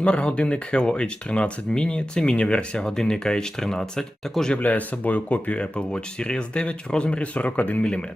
Смарт-годинник Hello H13 Mini це міні-версія годинника H13, також являє собою копію Apple Watch Series 9 в розмірі 41 мм.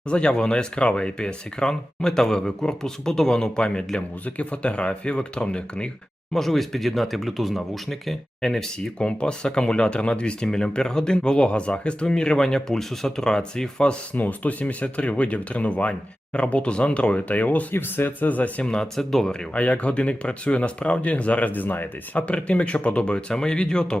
Заявлено яскравий IPS-екран, металевий корпус, вбудовану пам'ять для музики, фотографії, електронних книг, можливість під'єднати Bluetooth навушники, NFC, компас, акумулятор на 200 мАч, вологозахист, вимірювання пульсу, сатурації, фаз сну, 173 видів тренувань, роботу з Android та iOS і все це за 17 доларів. А як годинник працює насправді, зараз дізнаєтесь. А перед тим, якщо подобаються мої відео, то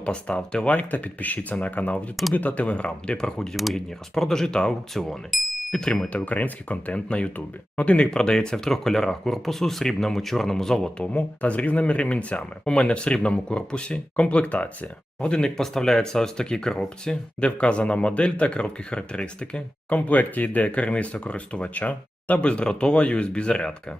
поставте лайк та підпишіться на канал в YouTube та Telegram, де проходять вигідні розпродажі та аукціони. Підтримуйте український контент на Ютубі. Годинник продається в трьох кольорах корпусу: срібному, чорному, золотому та з різними ремінцями. У мене в срібному корпусі комплектація. Годинник поставляється ось в такій коробці, де вказана модель та короткі характеристики. В комплекті йде керівництво користувача. Та бездротова USB зарядка.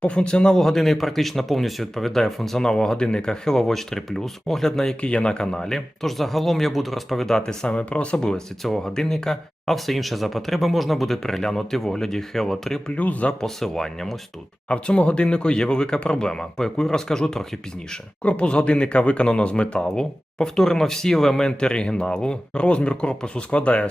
По функціоналу годинник практично повністю відповідає функціоналу годинника Hello Watch 3 Plus, огляд на який є на каналі. Тож загалом я буду розповідати саме про особливості цього годинника, а все інше за потреби можна буде переглянути в огляді Hello 3 Plus за посиланням ось тут. А в цьому годиннику є велика проблема, по яку розкажу трохи пізніше. Корпус годинника виконано з металу, повторено всі елементи оригіналу, розмір корпусу складає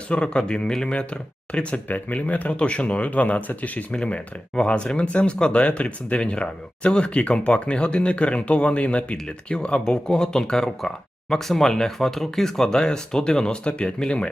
41 мм, 35 мм товщиною 12,6 мм. Вага з ремінцем складає 39 грамів. Це легкий компактний годинник, орієнтований на підлітків або в кого тонка рука. Максимальний охват руки складає 195 мм.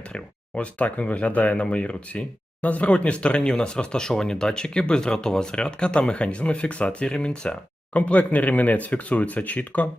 Ось так він виглядає на моїй руці. На зворотній стороні у нас розташовані датчики, бездротова зарядка та механізми фіксації ремінця. Комплектний ремінець фіксується чітко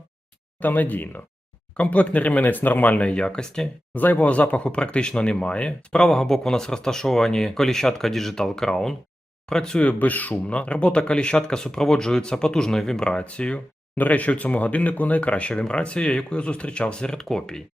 та надійно. Комплектний ремінець нормальної якості, зайвого запаху практично немає. З правого боку у нас розташовані коліщатка Digital Crown, працює безшумно, робота коліщатка супроводжується потужною вібрацією. До речі, в цьому годиннику найкраща вібрація, яку я зустрічав серед копій.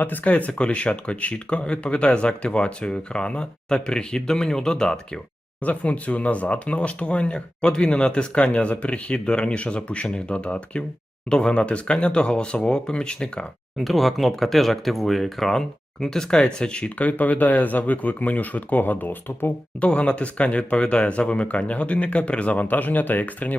Натискається коліщатко чітко, відповідає за активацію екрана та перехід до меню додатків. За функцію назад в налаштуваннях, подвійне натискання за перехід до раніше запущених додатків, довге натискання до голосового помічника. Друга кнопка теж активує екран, натискається чітко, відповідає за виклик меню швидкого доступу, довге натискання відповідає за вимикання годинника, перезавантаження та екстрені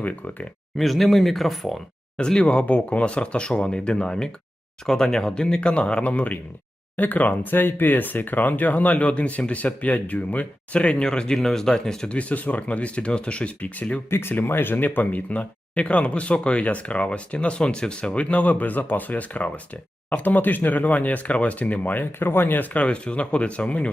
виклики. Між ними мікрофон. З лівого боку у нас розташований динамік, складання годинника на гарному рівні. Екран це IPS-екран діагоналю 1,75 дюйми, середньою роздільною здатністю 240 на 296 пікселів, пікселі майже непомітно, екран високої яскравості, на сонці все видно, але без запасу яскравості. Автоматичне регулювання яскравості немає, керування яскравістю знаходиться в меню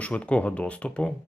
швидкого доступу.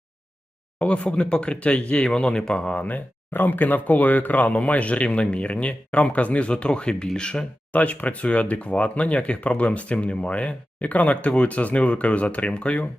Олефобне покриття є і воно непогане. Рамки навколо екрану майже рівномірні, рамка знизу трохи більше, тач працює адекватно, ніяких проблем з цим немає. Екран активується з невеликою затримкою.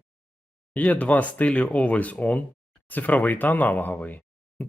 Є два стилі Always On, цифровий та аналоговий.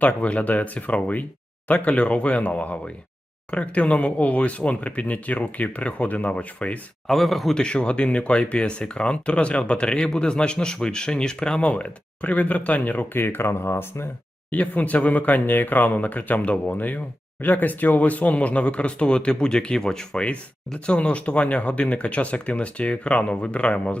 Так виглядає цифровий та кольоровий аналоговий. При активному Always On при піднятті руки переходить на Watch Face, але врахуйте, що в годиннику IPS екран, то розряд батареї буде значно швидше, ніж при AMOLED. При відвертанні руки екран гасне. Є функція вимикання екрану накриттям долонею. В якості Always On можна використовувати будь-який Watch Face. Для цього налаштування годинника час активності екрану вибираємо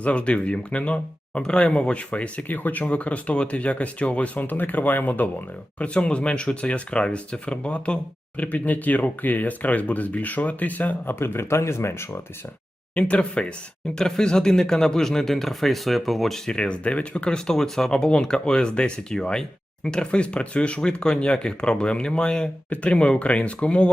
завжди ввімкнено. Обираємо Watch Face, який хочемо використовувати в якості Always On та накриваємо долонею. При цьому зменшується яскравість циферблату. При піднятті руки яскравість буде збільшуватися, а при відвертанні зменшуватися. Інтерфейс. Інтерфейс годинника наближений до інтерфейсу Apple Watch Series 9 використовується оболонка OS 10 UI. Інтерфейс працює швидко, ніяких проблем немає, підтримує українську мову,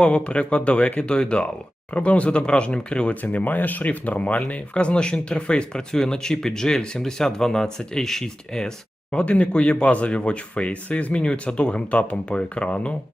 але переклад далекий до ідеалу. Проблем з відображенням кирилиці немає, шрифт нормальний. Вказано, що інтерфейс працює на чіпі GL7012A6S. В годиннику є базові watchface, змінюються довгим тапом по екрану.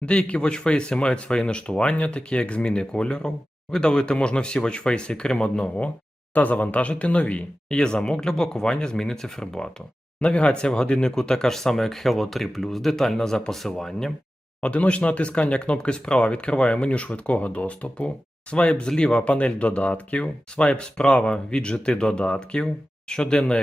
Деякі watchface мають свої налаштування, такі як зміни кольору. Видалити можна всі watchface, крім одного, та завантажити нові. Є замок для блокування зміни циферблату. Навігація в годиннику така ж сама, як Hello 3 детальна за посиланням. Одиночне натискання кнопки справа відкриває меню швидкого доступу. Свайп зліва панель додатків, свайп справа віджити додатків, щоденної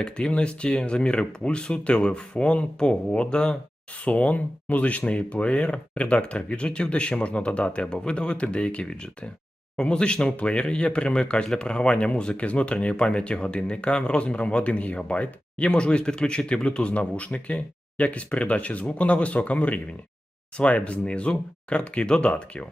активності, заміри пульсу, телефон, погода, сон, музичний плеєр, редактор віджитів, де ще можна додати або видалити деякі віджити. В музичному плеєрі є перемикач для програвання музики з внутрішньої пам'яті годинника розміром в 1 ГБ, є можливість підключити Bluetooth навушники, якість передачі звуку на високому рівні, свайп знизу, картки додатків.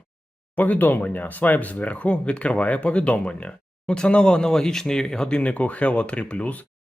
Повідомлення. Свайп зверху відкриває повідомлення. Функціонал аналогічний годиннику Hello 3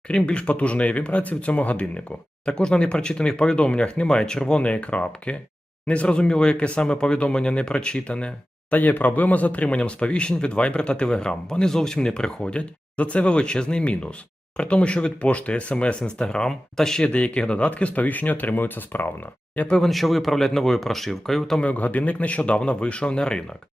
крім більш потужної вібрації в цьому годиннику. Також на непрочитаних повідомленнях немає червоної крапки, незрозуміло, яке саме повідомлення не прочитане, та є проблема з отриманням сповіщень від Viber та Telegram. Вони зовсім не приходять, за це величезний мінус. При тому, що від пошти, SMS, Instagram та ще деяких додатків сповіщення отримуються справно. Я певен, що виправлять новою прошивкою, тому як годинник нещодавно вийшов на ринок.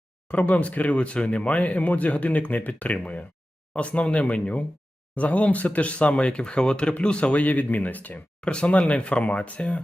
Проблем з кирилицею немає, емодзі годинник не підтримує. Основне меню. Загалом все те ж саме, як і в Hello 3 але є відмінності. Персональна інформація,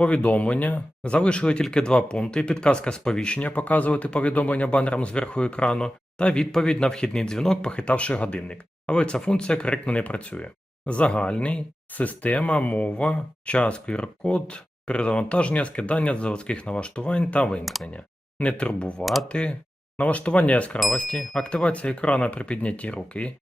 повідомлення. Залишили тільки два пункти: підказка сповіщення показувати повідомлення банером зверху екрану та відповідь на вхідний дзвінок, похитавши годинник. Але ця функція коректно не працює. Загальний, система, мова, час QR-код, перезавантаження, скидання заводських налаштувань та вимкнення. Не турбувати, налаштування яскравості, активація екрана при піднятті руки,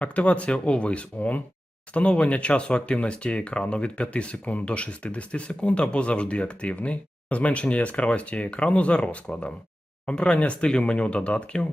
активація Always On, встановлення часу активності екрану від 5 секунд до 60 секунд або завжди активний, зменшення яскравості екрану за розкладом, обрання стилів меню додатків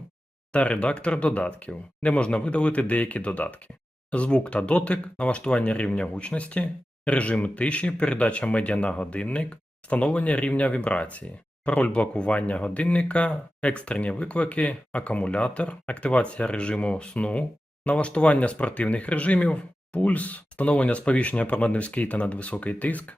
та редактор додатків, де можна видалити деякі додатки. Звук та дотик, налаштування рівня гучності, режим тиші, передача медіа на годинник, встановлення рівня вібрації, пароль блокування годинника, екстрені виклики, акумулятор, активація режиму сну, налаштування спортивних режимів, пульс, встановлення сповіщення про наднизький та надвисокий тиск,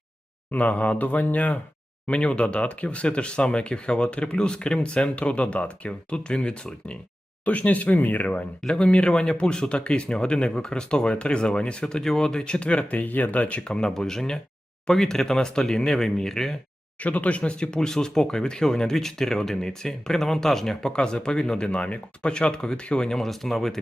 нагадування, меню додатків, все те ж саме, як і в Hello 3 крім центру додатків, тут він відсутній. Точність вимірювань. Для вимірювання пульсу та кисню годинник використовує три зелені світодіоди, четвертий є датчиком наближення, повітря та на столі не вимірює. Щодо точності пульсу у спокій відхилення 2-4 одиниці, при навантаженнях показує повільну динаміку, спочатку відхилення може становити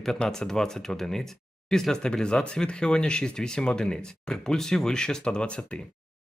15-20 одиниць, після стабілізації відхилення 6-8 одиниць, при пульсі вище 120.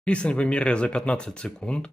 Кисень вимірює за 15 секунд,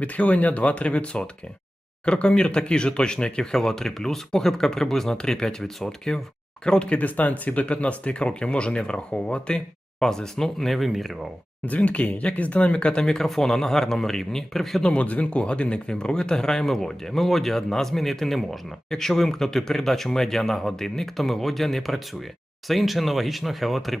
відхилення 2-3%. Крокомір такий же точний, як і в Hello 3 похибка приблизно 3-5%. Короткі дистанції до 15 кроків може не враховувати, фази сну не вимірював. Дзвінки, якість динаміка та мікрофона на гарному рівні. При вхідному дзвінку годинник вібрує та грає мелодія. Мелодія одна змінити не можна. Якщо вимкнути передачу медіа на годинник, то мелодія не працює. Все інше аналогічно Hello 3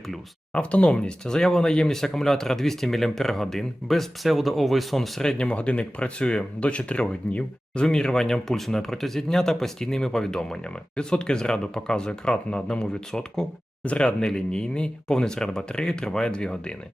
Автономність. Заявлена ємність акумулятора 200 мАч. Без псевдо Always On в середньому годинник працює до 4 днів з вимірюванням пульсу на протязі дня та постійними повідомленнями. Відсотки зряду показує кратно на 1%, зряд нелінійний, повний зряд батареї триває 2 години.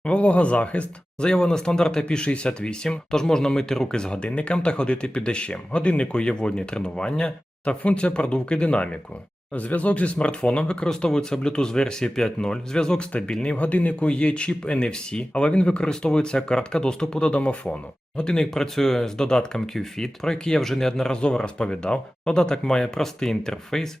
Вологозахист. Заявлено стандарт IP68, тож можна мити руки з годинником та ходити під дощем. Годиннику є водні тренування та функція продувки динаміку. Зв'язок зі смартфоном використовується Bluetooth версії 5.0, зв'язок стабільний, в годиннику є чіп NFC, але він використовується як картка доступу до домофону. Годинник працює з додатком QFIT, про який я вже неодноразово розповідав. Додаток має простий інтерфейс,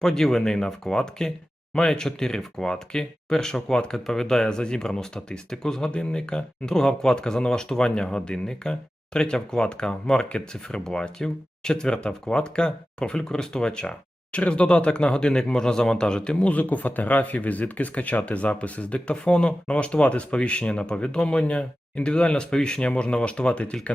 поділений на вкладки, має 4 вкладки. Перша вкладка відповідає за зібрану статистику з годинника, друга вкладка за налаштування годинника, третя вкладка маркет циферблатів, четверта вкладка профіль користувача. Через додаток на годинник можна завантажити музику, фотографії, візитки, скачати записи з диктофону, налаштувати сповіщення на повідомлення. Індивідуальне сповіщення можна налаштувати тільки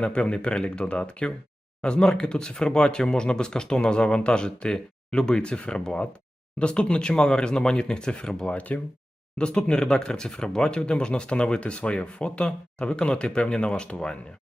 на певний перелік додатків. А з маркету циферблатів можна безкоштовно завантажити будь-який циферблат. Доступно чимало різноманітних циферблатів. Доступний редактор циферблатів, де можна встановити своє фото та виконати певні налаштування.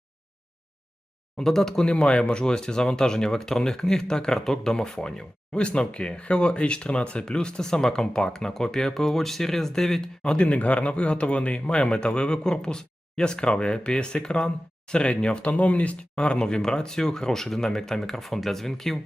У додатку немає можливості завантаження електронних книг та карток домофонів. Висновки Hello H13 це сама компактна копія Apple Watch Series 9, годинник гарно виготовлений, має металевий корпус, яскравий IPS-екран, середню автономність, гарну вібрацію, хороший динамік та мікрофон для дзвінків.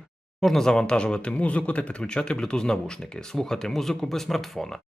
Можна завантажувати музику та підключати Bluetooth навушники, слухати музику без смартфона.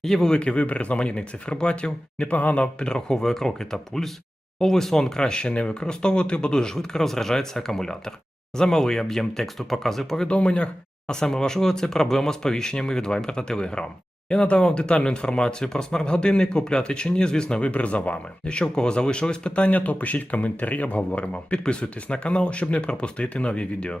Є великий вибір різноманітних циферблатів, непогано підраховує кроки та пульс, On краще не використовувати, бо дуже швидко розряджається акумулятор. Замалий об'єм тексту показує в повідомленнях, а саме важливо це проблема з повіщеннями від Viber та Telegram. Я надав вам детальну інформацію про смарт-годинник, купляти чи ні, звісно, вибір за вами. Якщо в кого залишились питання, то пишіть в коментарі, обговоримо. Підписуйтесь на канал, щоб не пропустити нові відео.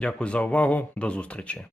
Дякую за увагу, до зустрічі!